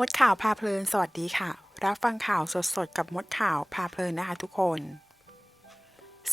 มดข่าวพาเพลินสวัสดีค่ะ รับฟังข่าวสดๆ กับมดข่าวพาเพลินนะคะทุกคน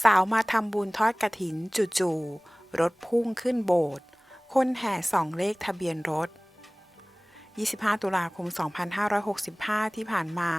สาวมาทำบุญทอดกระถินจู่ๆรถพุ่งขึ้นโบสถ์คนแห่สองเลขทะเบียนรถ 25 ตุลาคม 2565 ที่ผ่านมา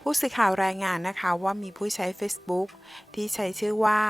ผู้สื่อข่าวรายงานนะคะว่ามีผู้ใช้ Facebook ที่ใช้ชื่อว่า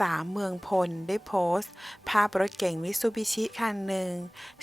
สามเมืองพลได้โพสต์ ภาพรถเก่งมิตซูบิชิคันหนึ่ง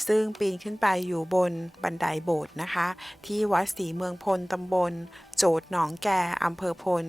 ซึ่งปีนขึ้นไปอยู่บนบันไดโบสถ์นะคะ ที่วัดศรีเมืองพลตำบล โจดหนองแก่อำเภอพล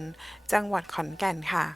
จังหวัดขอนแก่นค่ะ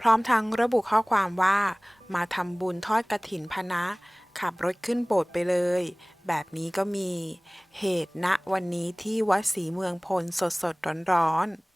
พร้อมทั้งระบุข้อความว่า มาทำบุญทอดกระถินพนะ ขับรถขึ้นโบสถ์ไปเลย แบบนี้ก็มีเหตุณวันนี้ที่วัดศรีเมืองพลสดสดร้อนร้อนๆ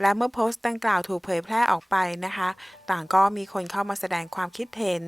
และเมื่อโพสต์ดังกล่าวถูกเผยแพร่ออกไปนะคะ ต่างก็มีคนเข้ามาแสดงความคิดเห็น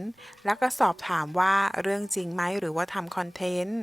แล้วก็สอบถามว่าเรื่องจริงไหมหรือว่าทำคอนเทนต์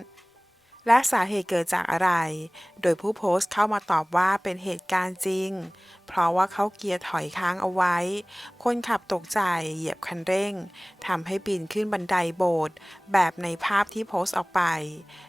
และสาเหตุเกิดจากอะไร โดยผู้โพสต์เข้ามาตอบว่าเป็นเหตุการณ์จริง เพราะว่าเขาเกียร์ถอยค้างเอาไว้ คนขับตกใจเหยียบคันเร่งทำให้ปีนขึ้นบันไดโบสถ์แบบในภาพที่โพสต์ออกไป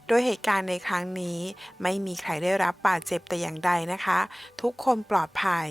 โดยเหตุการณ์ในครั้งนี้ ไม่มีใครได้รับบาดเจ็บแต่อย่างใดนะคะ ทุกคนปลอดภัย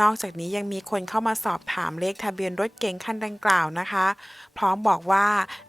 นอกจากนี้ยังมีคนเข้ามาสอบถามเลขทะเบียนรถเก๋งคันดังกล่าวนะคะ พร้อมบอกว่า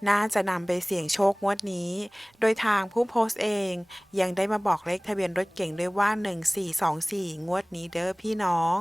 น่าจะนำไปเสี่ยงโชคงวดนี้ โดยทางผู้โพสต์เองยังได้มาบอกเลขทะเบียนรถเก๋งด้วยว่า 1424 งวดนี้เด้อพี่น้อง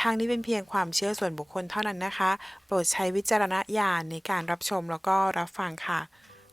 ทางนี้เป็นเพียงความเชื่อส่วนบุคคลเท่านั้นนะคะ โปรดใช้วิจารณญาณในการรับชมแล้วก็รับฟังค่ะ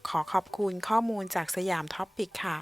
ขอขอบคุณข้อมูลจากสยามท็อปปิกค่ะ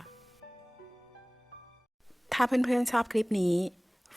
ถ้าเพื่อนๆชอบคลิปนี้